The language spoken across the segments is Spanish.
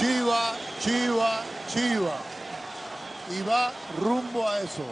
Chiva, Chiva, Chiva. Y va rumbo a eso,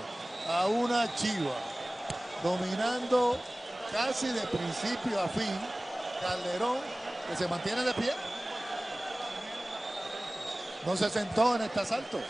a una Chiva. Dominando casi de principio a fin. Calderón, que se mantiene de pie. No se sentó en este asalto.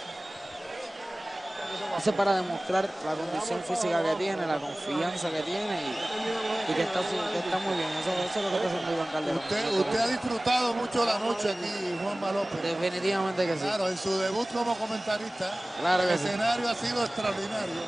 Eso es para demostrar la condición física que tiene, la confianza que tiene y que, está, que está muy bien. Eso, eso, es lo que está haciendo Iván Calderón. Usted, usted ha disfrutado mucho la noche aquí, Juanma López. Definitivamente que sí. Claro, en su debut como comentarista, Claro que el sí. escenario ha sido extraordinario.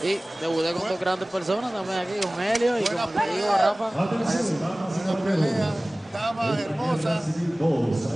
Y debuté con dos grandes personas también aquí, con Helio y Buena digo, pelea. Rafa. Una pelea, damas hermosas,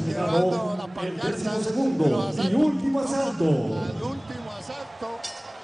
llevando las pancartas de los asaltos. y último asalto. Al último asalto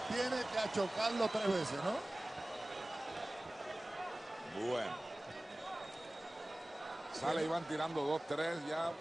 tiene que achocarlo tres veces, ¿no? Bueno. Sale Iván tirando dos, tres ya.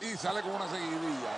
Y sale con una seguidilla.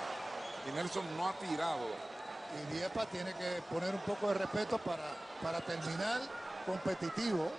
Y Nelson no ha tirado. Y Diepa tiene que poner un poco de respeto para, para terminar competitivo.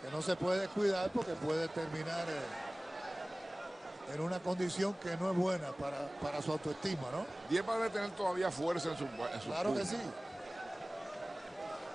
Que no se puede descuidar porque puede terminar eh, en una condición que no es buena para, para su autoestima, ¿no? Diepa debe tener todavía fuerza en su. En su Claro que sí.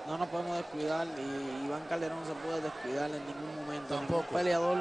No nos podemos descuidar y Iván Calderón no se puede descuidar en ningún momento. Tampoco. Ningún peleador,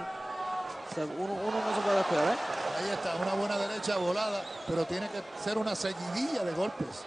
se- uno, uno no se puede descuidar. ¿eh? Ahí está, una buena derecha volada, pero tiene que ser una seguidilla de golpes.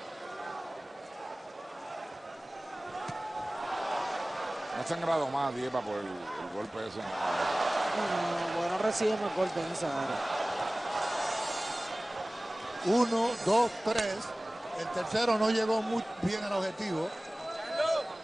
No ha sangrado más Diepa por el, el golpe ese. No, no, no, porque no recibe más golpes en esa área. Uno, dos, tres. El tercero no llegó muy bien al objetivo.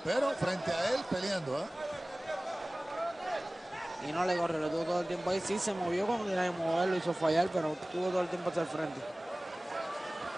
Pero frente a él peleando, ¿ah? Y no le corre, le tuvo todo el tiempo ahí. Sí se movió cuando tenía que moverlo, hizo fallar, pero tuvo todo el tiempo hacia el frente.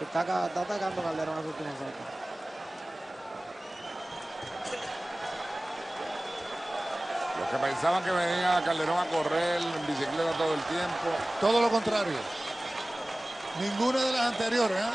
Está, ca- está atacando Calderón en los últimos asaltos. Los que pensaban que venía Calderón a correr en bicicleta todo el tiempo. Todo lo contrario. Ninguna de las anteriores, ¿ah?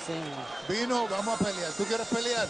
Así mismo. Vino, vamos a pelear. ¿Tú quieres pelear?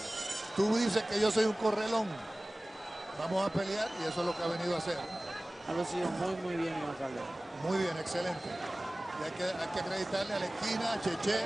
Tú dices que yo soy un correlón. Vamos a pelear y eso es lo que ha venido a hacer. Ha lucido muy, muy bien Iván Calderón. Muy bien, excelente. Y hay que, hay que acreditarle a la esquina, a Cheche,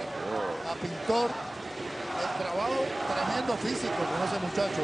a Pintor, el trabajo tremendo físico con ese muchacho.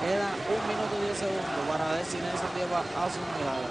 Queda un minuto y diez segundos para ver si Nelson Dieva hace un milagro.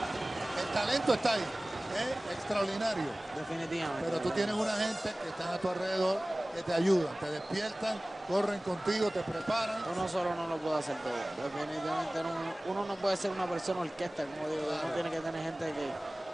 El talento está ahí, ¿eh? extraordinario. Definitivamente. Pero tú tienes una gente que están a tu alrededor, que te ayudan, te despiertan, corren contigo, te preparan. Uno solo no lo puede hacer todo. Definitivamente no- uno no puede ser una persona orquesta, como digo. Uno tiene que tener gente que,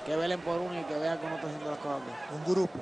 que velen por uno y que que uno está haciendo las cosas bien. Un grupo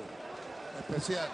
especial.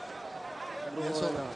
Un grupo Eso- de trabajo.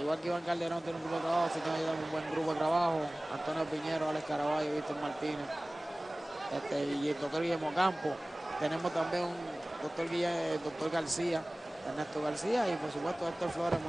Igual que Iván Calderón tiene un grupo de trabajo, así que ayudan un buen grupo de trabajo. Antonio Piñero, Alex Caraballo, Víctor Martínez este, y el doctor Guillermo Campo. Tenemos también un doctor, Guille- doctor García, Ernesto García y por supuesto Héctor Flores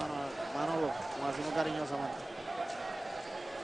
Manolo, como decimos cariñosamente.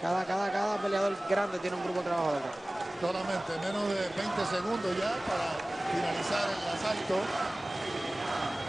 Cada, cada, cada peleador grande tiene un grupo de trabajo detrás. Solamente menos de 20 segundos ya para finalizar el asalto.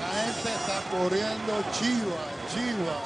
La gente está corriendo chiva, chiva,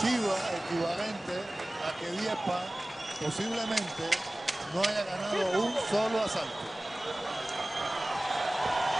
chiva, equivalente a que Diepa posiblemente no haya ganado un solo asalto.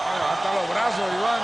Ah, Levanta los brazos, Iván.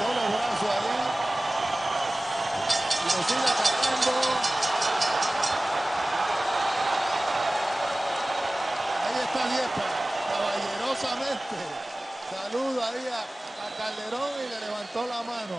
Todos los brazos ahí. Y lo sigue atacando. Ahí está Diepa, Saluda ahí a, a Calderón y le levantó la mano.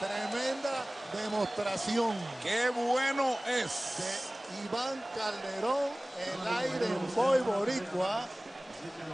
Tremenda demostración ¡Qué bueno es! de Iván Calderón, el aire en Boy Boricua,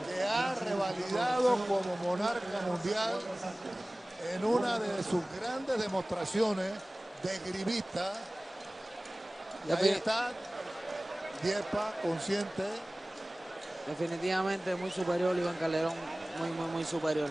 que ha revalidado como monarca mundial en una de sus grandes demostraciones de gribista. Y ahí está Diepa, consciente. Definitivamente muy superior Iván Calderón, muy, muy, muy superior.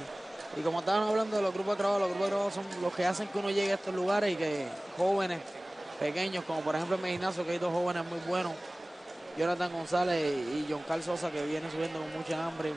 Y como estaban hablando de los grupos de trabajo, los grupos de trabajo son los que hacen que uno llegue a estos lugares y que jóvenes, pequeños, como por ejemplo en que hay dos jóvenes muy buenos, Jonathan González y John Carl Sosa, que vienen subiendo con mucha hambre.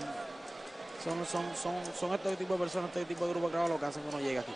Son, son, son, son estos tipos de personas, este tipo de grupos de trabajo los que hacen que uno llegue aquí.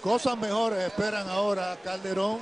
Cosas mejores esperan ahora Calderón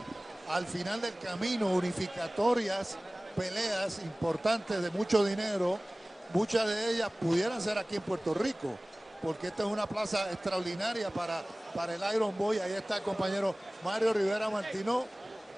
al final del camino, unificatorias, peleas importantes de mucho dinero. Muchas de ellas pudieran ser aquí en Puerto Rico, porque esta es una plaza extraordinaria para, para el Iron Boy. Ahí está el compañero Mario Rivera Martino,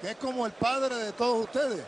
que es como el padre de todos ustedes.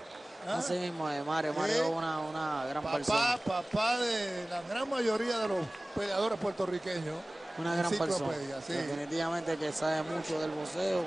¿ah? Así mismo es, Mario. Mario es una, una gran Papá, persona. papá de la gran mayoría de los peleadores puertorriqueños. Una gran persona. Sí. Definitivamente que sabe mucho del boxeo.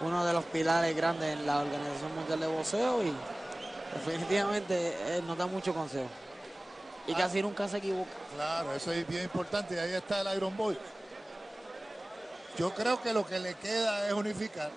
Uno de los pilares grandes en la Organización Mundial de Boxeo y definitivamente él nos da mucho consejo. Y casi nunca se equivoca. Claro, eso es bien importante. y Ahí está el Iron Boy. Yo creo que lo que le queda es unificar.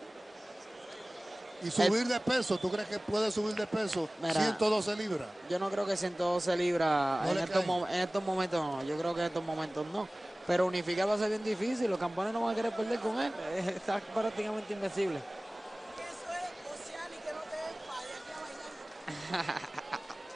Y subir de peso. ¿Tú crees que puede subir de peso Mira. 112 libras? Yo no creo que 112 libras No en, estos en estos momentos no. Yo creo que en estos momentos no. Pero unificar va a ser bien difícil. Los campeones no van a querer perder con él. Está prácticamente invencible. Eso es bocear y que no te den falla, aquí a bailar.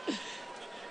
Y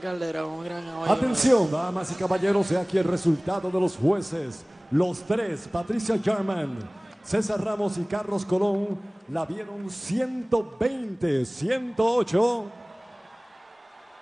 Calderón, un gran. Atención, damas y caballeros, aquí el resultado de los jueces. Los tres, Patricia German, César Ramos y Carlos Colón, la vieron 120, 108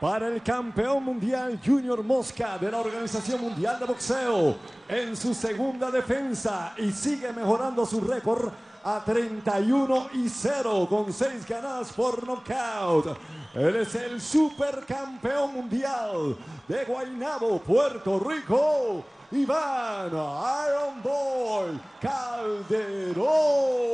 para el campeón mundial Junior Mosca de la Organización Mundial de Boxeo en su segunda defensa y sigue mejorando su récord a 31 y 0 con 6 ganadas por nocaut. Él es el supercampeón mundial de Guaynabo, Puerto Rico, Iván Iron Boy Calderón.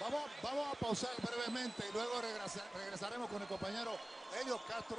Vamos, vamos a pausar brevemente y luego regresa- regresaremos con el compañero Elio Castro.